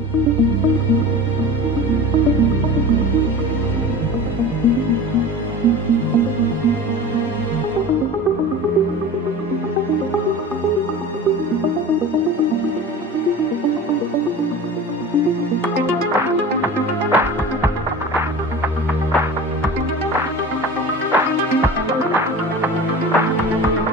Música